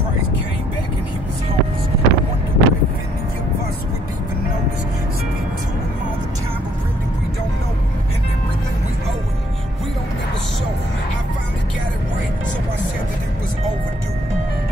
Christ came back and he was homeless. I wonder if any of us would even notice. Speak to him all the time, but really we don't know him. And everything we owe him, we don't ever show. I finally got it right, so I said that it was overdue.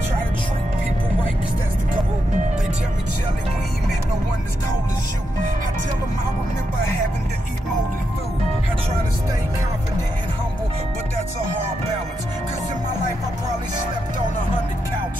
Try to treat people right, cause that's the goal. They tell me, Jelly, we ain't met no one as cold as you. I tell them I remember having to eat molded food. I try to stay confident and humble, but that's a hard balance. Cause in my life I probably slept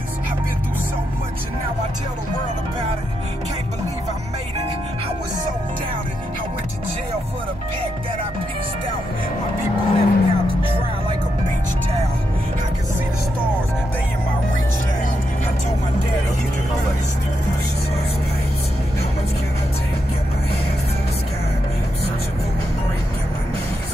I've been through so much and now I tell the world